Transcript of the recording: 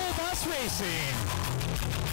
School Bus Racing.